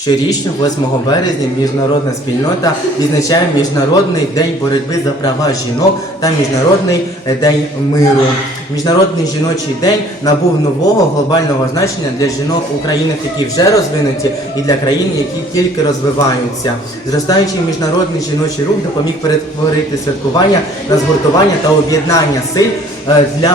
Щорічно, 8 березня, міжнародна спільнота відзначає Міжнародний день боротьби за права жінок та Міжнародний день миру. Міжнародний жіночий день набув нового глобального значення для жінок у країнах, які вже розвинуті, і для країн, які тільки розвиваються. Зростаючий міжнародний жіночий рух допоміг перетворити святкування на згуртування та об'єднання сил е, для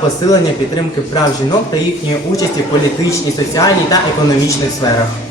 посилення підтримки прав жінок та їхньої участі в політичній, соціальній та економічних сферах.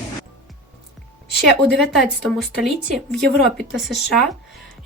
Ще у 19 столітті в Європі та США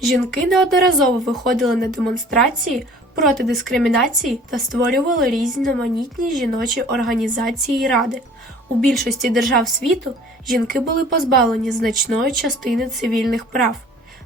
жінки неодноразово виходили на демонстрації проти дискримінації та створювали різноманітні жіночі організації і ради. У більшості держав світу жінки були позбавлені значної частини цивільних прав.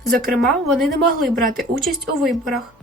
Зокрема, вони не могли брати участь у виборах,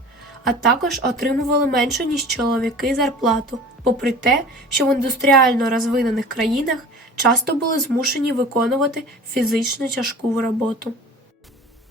а також отримували меншу ніж чоловіки зарплату, попри те, що в індустріально розвинених країнах часто були змушені виконувати фізично тяжку роботу.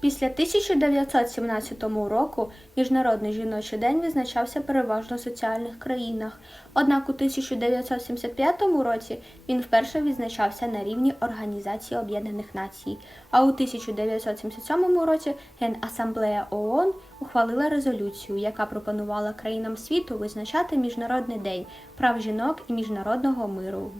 Після 1917 року Міжнародний жіночий день відзначався переважно в соціальних країнах. Однак у 1975 році він вперше відзначався на рівні Організації Об'єднаних Націй, а у 1977 році Генасамблея ООН ухвалила резолюцію, яка пропонувала країнам світу визначати Міжнародний день прав жінок і міжнародного миру в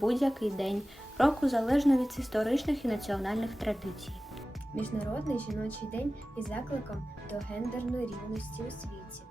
будь-який день року залежно від історичних і національних традицій. Міжнародний жіночий день із закликом до гендерної рівності у світі,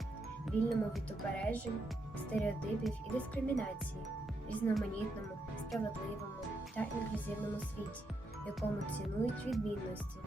вільному від упереджень, стереотипів і дискримінації, різноманітному, справедливому та інклюзивному світі, в якому цінують відмінності.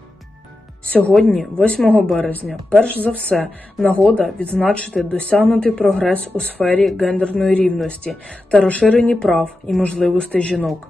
Сьогодні, 8 березня, перш за все, нагода відзначити досягнутий прогрес у сфері гендерної рівності та розширені прав і можливостей жінок.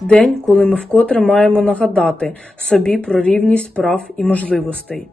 День, коли ми вкотре маємо нагадати собі про рівність прав і можливостей.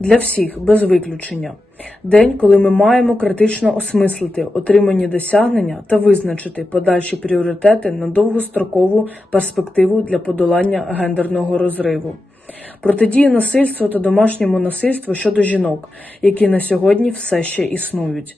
Для всіх, без виключення. День, коли ми маємо критично осмислити отримані досягнення та визначити подальші пріоритети на довгострокову перспективу для подолання гендерного розриву. Протидію насильству та домашньому насильству щодо жінок, які на сьогодні все ще існують,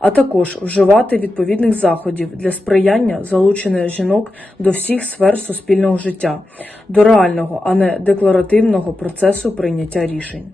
а також вживати відповідних заходів для сприяння залучення жінок до всіх сфер суспільного життя, до реального, а не декларативного процесу прийняття рішень.